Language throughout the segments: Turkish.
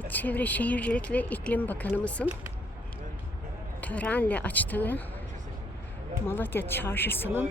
Çevre Şehircilik ve İklim Bakanımızın törenle açtığı Malatya Çarşısı'nın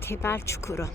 temel çukuru.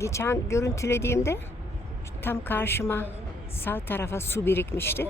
Geçen görüntülediğimde tam karşıma sağ tarafa su birikmişti.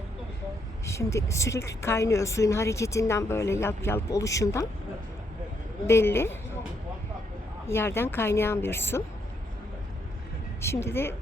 Şimdi sürekli kaynıyor suyun hareketinden böyle yalp yalp oluşundan belli. Yerden kaynayan bir su. Şimdi de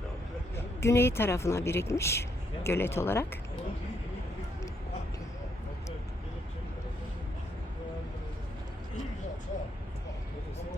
güney tarafına birikmiş gölet olarak.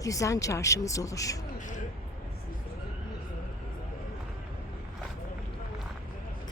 Yüzen çarşımız olur.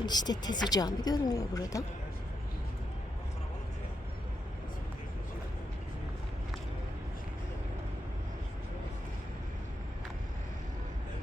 Bakın işte Tezi Cami görünüyor buradan.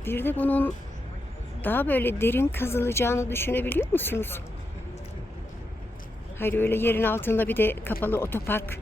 Bir de bunun daha böyle derin kazılacağını düşünebiliyor musunuz? Hayır öyle yerin altında bir de kapalı otopark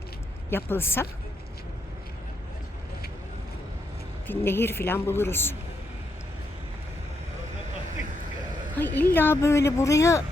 yapılsa bir nehir falan buluruz. Hay illa böyle buraya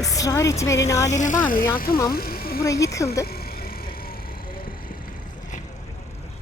ısrar etmenin alemi var mı? Ya tamam buraya yıkıldı.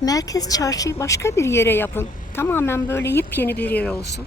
Merkez çarşıyı başka bir yere yapın. Tamamen böyle yepyeni bir yer olsun.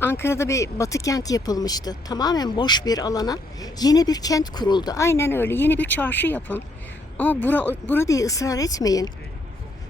Ankara'da bir batı kent yapılmıştı. Tamamen boş bir alana yeni bir kent kuruldu. Aynen öyle yeni bir çarşı yapın. Ama bura, bura diye ısrar etmeyin.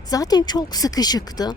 Zaten çok sıkışıktı.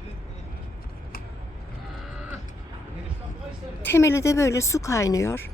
Temeli de böyle su kaynıyor.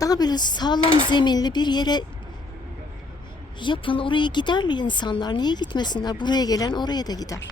Daha böyle sağlam zeminli bir yere yapın. Oraya giderler insanlar. Niye gitmesinler? Buraya gelen oraya da gider.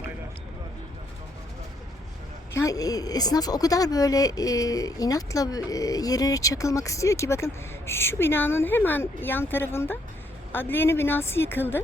Ya e, esnaf o kadar böyle e, inatla e, yerine çakılmak istiyor ki bakın şu binanın hemen yan tarafında adliyenin binası yıkıldı.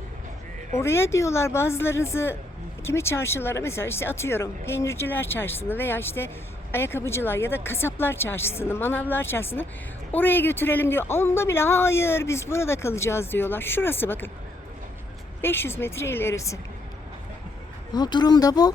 Oraya diyorlar bazılarınızı kimi çarşılara mesela işte atıyorum peynirciler çarşısını veya işte ayakkabıcılar ya da kasaplar çarşısını, manavlar çarşısını oraya götürelim diyor. Onda bile hayır biz burada kalacağız diyorlar. Şurası bakın. 500 metre ilerisi. Ha, durum da bu.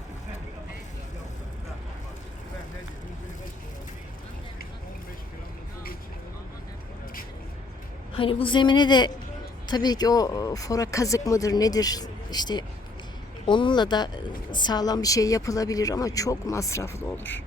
Hani bu zemine de tabii ki o fora kazık mıdır nedir işte onunla da sağlam bir şey yapılabilir ama çok masraflı olur.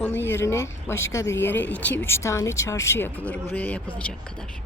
Onun yerine başka bir yere iki üç tane çarşı yapılır buraya yapılacak kadar.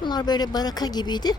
Bunlar böyle baraka gibiydi.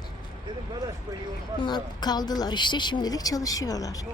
Bunlar kaldılar işte şimdilik çalışıyorlar.